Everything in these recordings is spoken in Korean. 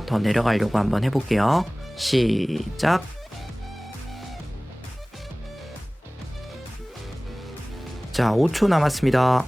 더 내려가려고 한번 해볼게요. 시작. 자, 5초 남았습니다.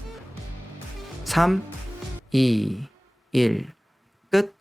3, 2, 1, 끝.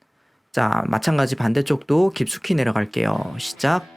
자, 마찬가지 반대쪽도 깊숙이 내려갈게요. 시작.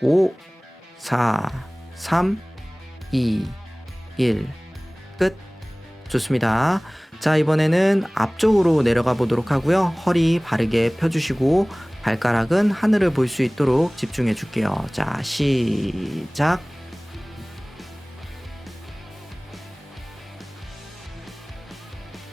5, 4, 3, 2, 1, 끝. 좋습니다. 자, 이번에는 앞쪽으로 내려가 보도록 하고요. 허리 바르게 펴주시고, 발가락은 하늘을 볼 수 있도록 집중해 줄게요. 자, 시작.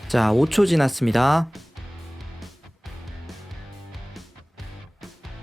자, 5초 지났습니다.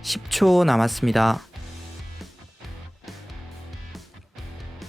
10초 남았습니다.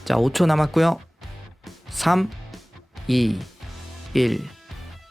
자, 5초 남았고요. 3, 2, 1,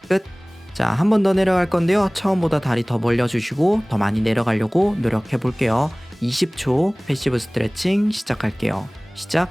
끝. 자, 한 번 더 내려갈 건데요. 처음보다 다리 더 벌려주시고 더 많이 내려가려고 노력해 볼게요. 20초 패시브 스트레칭 시작할게요. 시작.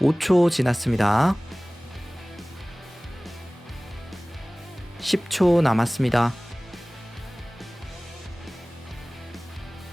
(5초) 지났습니다. (10초) 남았습니다.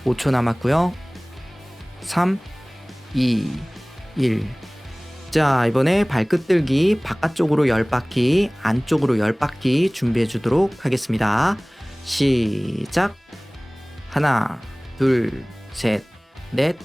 (5초) 남았고요. (3) (2) (1) 자, 이번에 발끝 들기 바깥쪽으로 10바퀴, 안쪽으로 10바퀴 준비해 주도록 하겠습니다. 시작. 하나, 둘, 셋, 넷,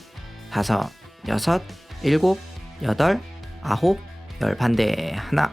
다섯, 여섯, 일곱, 여덟, 아홉, 열 반대. 하나,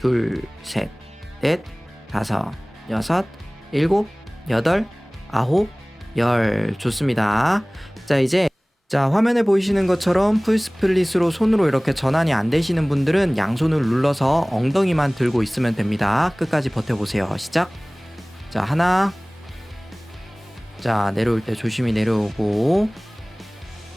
둘, 셋, 넷, 다섯, 여섯, 일곱, 여덟, 아홉, 열. 좋습니다. 자, 이제 자, 화면에 보이시는 것처럼 풀스플릿으로 손으로 이렇게 전환이 안 되시는 분들은 양손을 눌러서 엉덩이만 들고 있으면 됩니다. 끝까지 버텨보세요. 시작. 자, 하나. 자, 내려올 때 조심히 내려오고.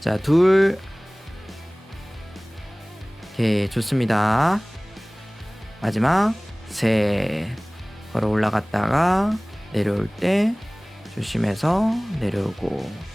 자, 둘. 오케이, 좋습니다. 마지막, 셋. 걸어 올라갔다가 내려올 때 조심해서 내려오고.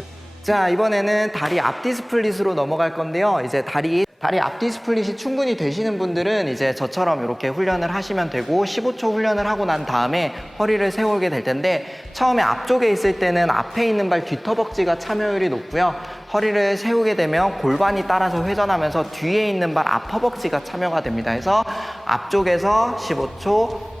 끝. 자 이번에는 다리 앞뒤 스플릿으로 넘어갈 건데요 이제 다리 다리 앞뒤 스플릿이 충분히 되시는 분들은 이제 저처럼 이렇게 훈련을 하시면 되고 15초 훈련을 하고 난 다음에 허리를 세우게 될 텐데 처음에 앞쪽에 있을 때는 앞에 있는 발 뒤터벅지가 참여율이 높고요 허리를 세우게 되면 골반이 따라서 회전하면서 뒤에 있는 발 앞허벅지가 참여가 됩니다 그래서 앞쪽에서 15초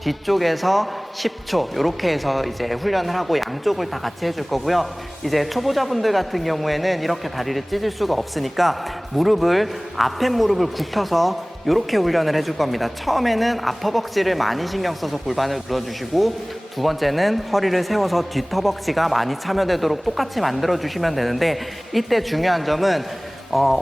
뒤쪽에서 10초 이렇게 해서 이제 훈련을 하고 양쪽을 다 같이 해줄 거고요. 이제 초보자분들 같은 경우에는 이렇게 다리를 찢을 수가 없으니까 무릎을 앞에 무릎을 굽혀서 이렇게 훈련을 해줄 겁니다. 처음에는 앞허벅지를 많이 신경 써서 골반을 눌러주시고 두 번째는 허리를 세워서 뒷허벅지가 많이 참여되도록 똑같이 만들어 주시면 되는데 이때 중요한 점은 어,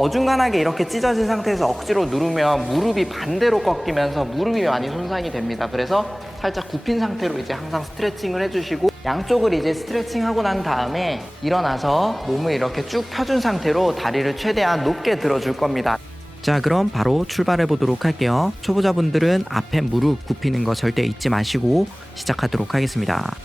어중간하게 이렇게 찢어진 상태에서 억지로 누르면 무릎이 반대로 꺾이면서 무릎이 많이 손상이 됩니다. 그래서 살짝 굽힌 상태로 이제 항상 스트레칭을 해주시고 양쪽을 이제 스트레칭 하고 난 다음에 일어나서 몸을 이렇게 쭉 펴준 상태로 다리를 최대한 높게 들어줄 겁니다. 자, 그럼 바로 출발해 보도록 할게요. 초보자분들은 앞에 무릎 굽히는 거 절대 잊지 마시고 시작하도록 하겠습니다.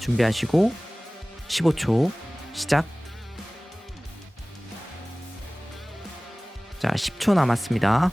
준비하시고 15초 시작. 자, 10초 남았습니다.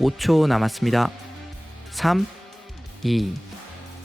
5초 남았습니다. 3, 2,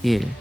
1.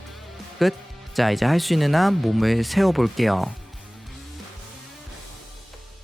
끝. 자, 이제 할 수 있는 한 몸을 세워 볼게요.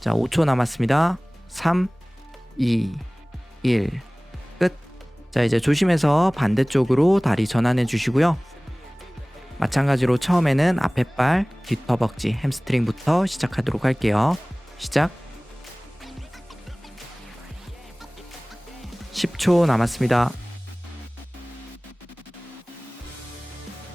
자, 5초 남았습니다. 3, 2, 1. 끝. 자, 이제 조심해서 반대쪽으로 다리 전환해 주시고요. 마찬가지로 처음에는 앞에 발, 뒷허벅지, 햄스트링부터 시작하도록 할게요. 시작. 10초 남았습니다.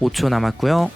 5초 남았고요.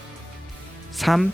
3,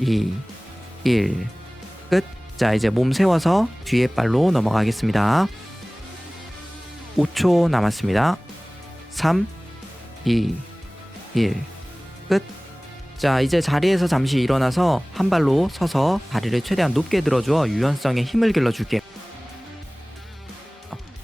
2, 1. 끝. 자, 이제 몸 세워서 뒤에 발로 넘어가겠습니다. 5초 남았습니다. 3, 2, 1. 끝. 자, 이제 자리에서 잠시 일어나서 한 발로 서서 다리를 최대한 높게 들어주어 유연성에 힘을 길러줄게요.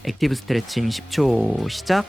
액티브 스트레칭 10초 시작.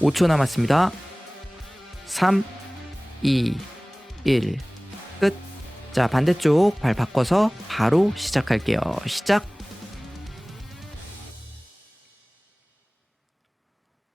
5초 남았습니다. 3, 2, 1. 끝. 자, 반대쪽 발 바꿔서 바로 시작할게요. 시작.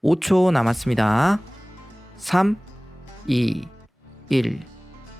5초 남았습니다. 3, 2, 1,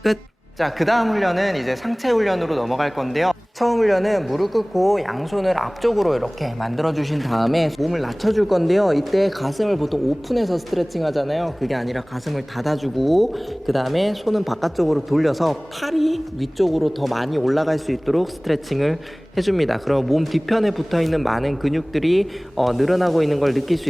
끝. 자, 그 다음 훈련은 이제 상체 훈련으로 넘어갈 건데요. 처음 훈련은 무릎 꿇고 양손을 앞쪽으로 이렇게 만들어 주신 다음에 몸을 낮춰 줄 건데요. 이때 가슴을 보통 오픈해서 스트레칭 하잖아요. 그게 아니라 가슴을 닫아 주고 그 다음에 손은 바깥쪽으로 돌려서 팔이 위쪽으로 더 많이 올라갈 수 있도록 스트레칭을 해줍니다. 그럼 몸 뒤편에 붙어 있는 많은 근육들이 어, 늘어나고 있는 걸 느낄 수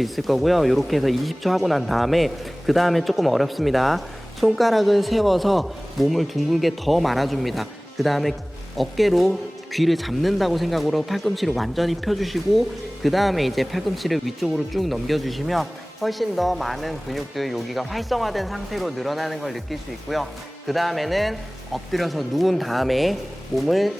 있을 거고요. 이렇게 해서 20초 하고 난 다음에 그 다음에 조금 어렵습니다. 손가락을 세워서 몸을 둥글게 더 말아줍니다. 그 다음에 어깨로 귀를 잡는다고 생각으로 팔꿈치를 완전히 펴주시고 그 다음에 이제 팔꿈치를 위쪽으로 쭉 넘겨주시면 훨씬 더 많은 근육들 여기가 활성화된 상태로 늘어나는 걸 느낄 수 있고요. 그 다음에는 엎드려서 누운 다음에 몸을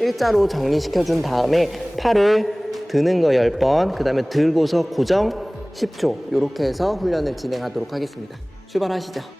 일자로 정리시켜 준 다음에 팔을 드는 거 10번, 그 다음에 들고서 고정 10초 이렇게 해서 훈련을 진행하도록 하겠습니다. 출발하시죠.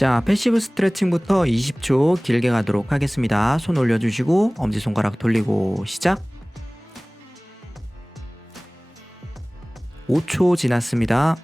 자, 패시브 스트레칭부터 20초 길게 가도록 하겠습니다. 손 올려주시고 엄지손가락 돌리고 시작. 5초 지났습니다.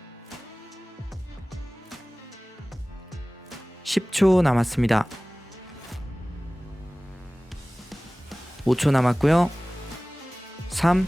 10초 남았습니다. 5초 남았고요. 3,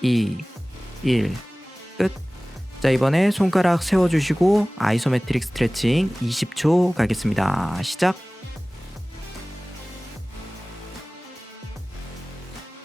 2, 1, 끝. 자, 이번에 손가락 세워주시고 아이소메트릭 스트레칭 20초 가겠습니다. 시작.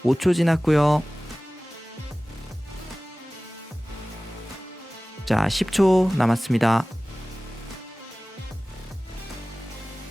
5초 지났고요. 자, 10초 남았습니다.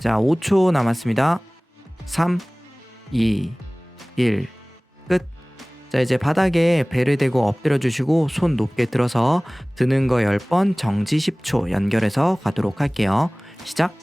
자, 5초 남았습니다. 3, 2, 1, 끝. 자, 이제 바닥에 배를 대고 엎드려 주시고 손 높게 들어서 드는 거 10번 정지 10초 연결해서 가도록 할게요. 시작.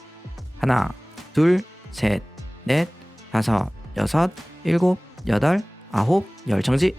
하나, 둘, 셋, 넷, 다섯, 여섯, 일곱, 여덟, 아홉, 열 정지.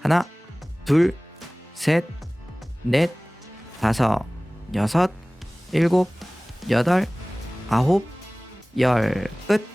하나, 둘, 셋, 넷, 다섯, 여섯, 일곱, 여덟, 아홉, 열 끝.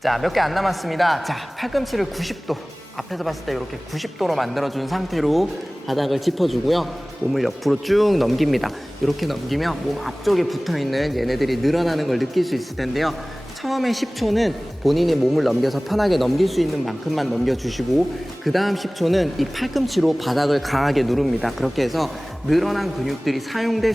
자, 몇 개 안 남았습니다. 자, 팔꿈치를 90도. 앞에서 봤을 때 이렇게 90도로 만들어준 상태로 바닥을 짚어주고요. 몸을 옆으로 쭉 넘깁니다. 이렇게 넘기면 몸 앞쪽에 붙어 있는 얘네들이 늘어나는 걸 느낄 수 있을 텐데요. 처음에 10초는 본인이 몸을 넘겨서 편하게 넘길 수 있는 만큼만 넘겨주시고, 그 다음 10초는 이 팔꿈치로 바닥을 강하게 누릅니다. 그렇게 해서 늘어난 근육들이 사용될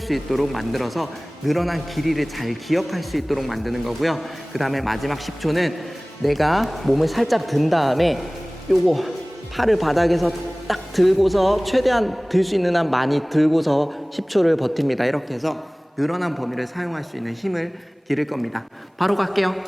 수 있도록 만들어서 늘어난 길이를 잘 기억할 수 있도록 만드는 거고요. 그 다음에 마지막 10초는 내가 몸을 살짝 든 다음에 요거 팔을 바닥에서 딱 들고서 최대한 들 수 있는 한 많이 들고서 10초를 버팁니다. 이렇게 해서 늘어난 범위를 사용할 수 있는 힘을 기를 겁니다. 바로 갈게요.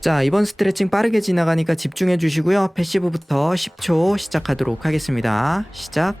자, 이번 스트레칭 빠르게 지나가니까 집중해 주시고요. 패시브부터 10초 시작하도록 하겠습니다. 시작.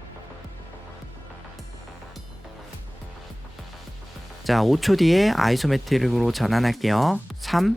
자, 5초 뒤에 아이소메트릭으로 전환할게요. 3,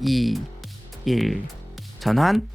2, 1. 전환.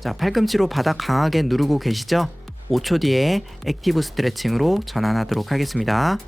자, 팔꿈치로 바닥 강하게 누르고 계시죠? 5초 뒤에 액티브 스트레칭으로 전환하도록 하겠습니다.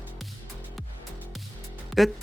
끝.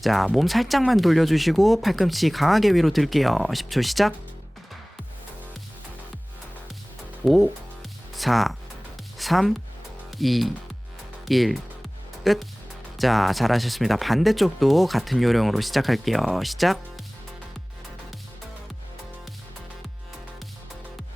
자, 몸 살짝만 돌려주시고 팔꿈치 강하게 위로 들게요. 10초 시작. 5, 4, 3, 2, 1. 끝. 자, 잘하셨습니다. 반대쪽도 같은 요령으로 시작할게요. 시작.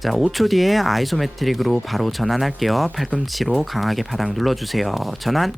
자, 5초 뒤에 아이소메트릭으로 바로 전환할게요. 팔꿈치로 강하게 바닥 눌러주세요. 전환.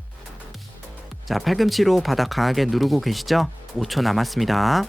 자, 팔꿈치로 바닥 강하게 누르고 계시죠? 5초 남았습니다.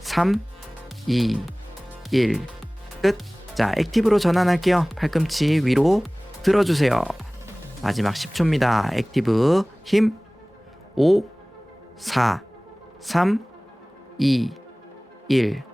3, 2, 1. 끝. 자, 액티브로 전환할게요. 팔꿈치 위로 들어주세요. 마지막 10초입니다. 액티브 힘 5, 4, 3, 2, 1.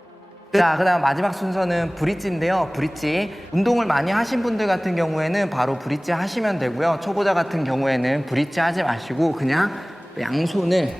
자, 그 다음 마지막 순서는 브릿지인데요. 브릿지 운동을 많이 하신 분들 같은 경우에는 바로 브릿지 하시면 되고요. 초보자 같은 경우에는 브릿지 하지 마시고 그냥 양손을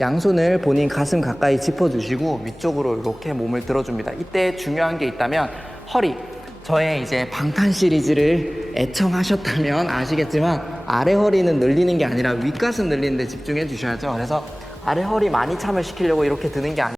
양손을 본인 가슴 가까이 짚어주시고 위쪽으로 이렇게 몸을 들어줍니다. 이때 중요한 게 있다면 허리. 저의 이제 방탄 시리즈를 애청하셨다면 아시겠지만 아래 허리는 늘리는 게 아니라 윗가슴 늘리는 데 집중해 주셔야죠. 그래서 아래 허리 많이 참을 시키려고 이렇게 드는 게 아니라